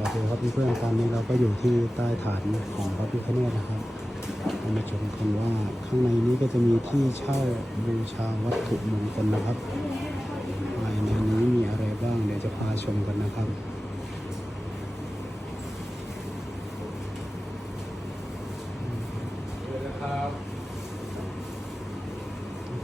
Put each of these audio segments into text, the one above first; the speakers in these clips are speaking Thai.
วัสดีครับเพื่อนๆตอนนี้เราก็อยู่ที่ใต้ฐานของพระพิฆเนศนะครับเรามาชมกันว่าข้างในนี้ก็จะมีที่เช่าบูชาวัตถุมงคลนะครับภายในนี้มีอะไรบ้างเดี๋ยวจะพาชมกันนะครับ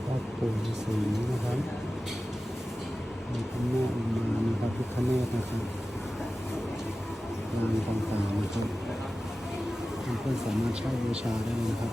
ก็ปู่ฤาษีนะครับมีพระแม่อุมามีพระพิฆเนศนะครับ ลานต่างๆนะครับเพื่อนสามารถเช่าบูชาได้นะครับ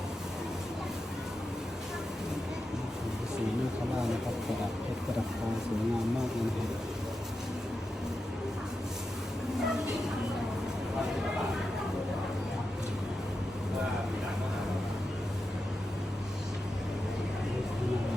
ปู่ฤาษีนาคราชนะครับประดับเพชรประดับทองสวยงามมากเลยนะครับ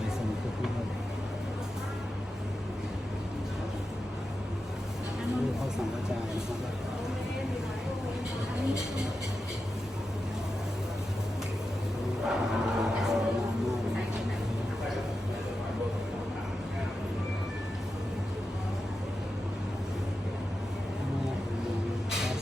นายสมภพนะครับนี่เขาสังกระจายนะครับ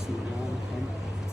สีน้ำนะครับ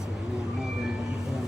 สวยงามมากเลยนะครับ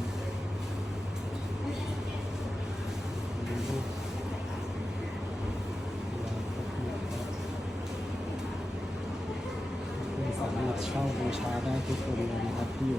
เพื่อนสามารถเช่าบูชาได้ทุกคนเลยนะครับที่อยู่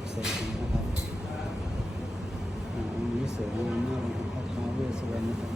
กเสกนะครับอ่าองค์นี้สวยงามมากเลยครับพระท้าวเวสสุวรรณนะครับ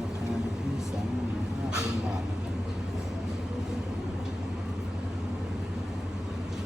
ราคาที่สองหมื่นห้าพันบาทนะครับ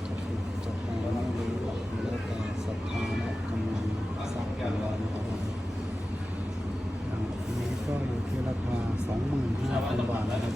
จะถูกจะแพงไม่รู้หรอกแล้วแต่ศรัทธาและกำลังทรัพย์ของเรานะครับอันนี้ก็อยู่ที่ราคา25,000บาทนะครับ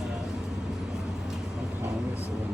มะพร้าวสวน